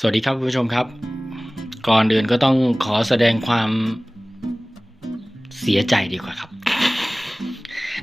สวัสดีครับคุณผู้ชมครับ ก่อนอื่นก็ต้องขอแสดงความเสียใจดีกว่าครับ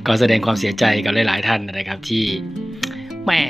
ก็แสดงความเสียใจกับหลาย ๆ ท่านนะครับ ที่แม่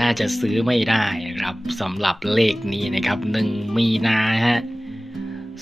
น่าจะซื้อไม่ได้นะครับสำหรับเลขนี้นะครับหนึ่งมีนาฮะ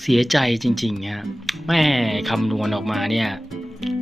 เสียใจจริงๆฮะแม่คำนวณออกมาเนี่ย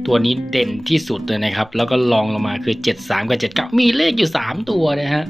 ตัวนี้เด่นที่สุดเลยนะครับ แล้วก็ลองลงมาคือ 73 กับ 79 มีเลขอยู่ 3 ตัวนะฮะ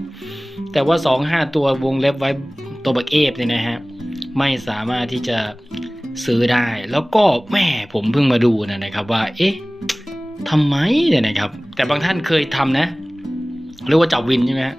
แต่ว่า 2 5 ตัววงเล็บไว้ ตัวบักเอฟเนี่ยนะฮะไม่สามารถที่จะซื้อได้ แล้วก็แม่ผมเพิ่งมาดูนะนะครับว่า เอ๊ะทำไมเนี่ยนะครับ แต่บางท่านเคยทำนะเรียกว่าจับวินใช่ไหมฮะ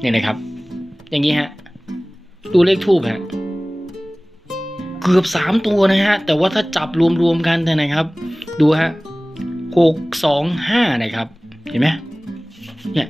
เนี่ยนะครับ อย่างนี้ฮะ ดูเลขทูบฮะเกือบสามตัวนะฮะ แต่ว่าถ้าจับรวมๆกันเนี่ยนะครับ ดูฮะหกสองห้านะครับ เห็นไหมเนี่ย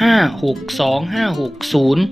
ห้าหกสองห้าหกศูนย์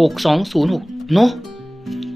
หกสองศูนย์หกเนาะ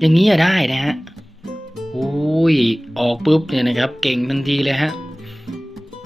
อย่างนี้อะได้นะฮะโอ้ยออกปุ๊บเนี่ยนะครับ เก่งทันทีเลยฮะ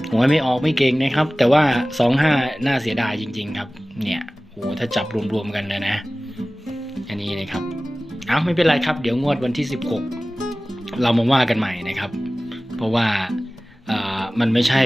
หวยไม่ออกไม่เก่งนะครับ แต่ว่าสองห้าน่าเสียดายจริง ๆ ครับ เนี่ยโอ้ถ้าจับรวมๆกันเลยนะ อันนี้นะครับเอาไม่เป็นไรครับ เดี๋ยวงวดวันที่ 16 เรามาว่ากันใหม่นะครับ เพราะว่าอ่ามันไม่ใช่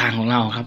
ทางของเราครับ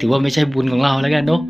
ถือว่าไม่ใช่บุญของเราแล้วกันเนาะ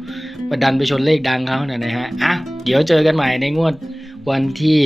ประดันไปชนเลขดังเขานะนะฮะอะเดี๋ยวเจอกันใหม่ในงวดวันที่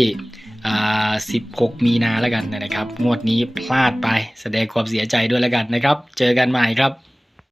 16 มีนาแล้วกันนะครับ งวดนี้พลาดไปแสดงความเสียใจด้วยแล้วกันนะครับ เจอกันใหม่ครับ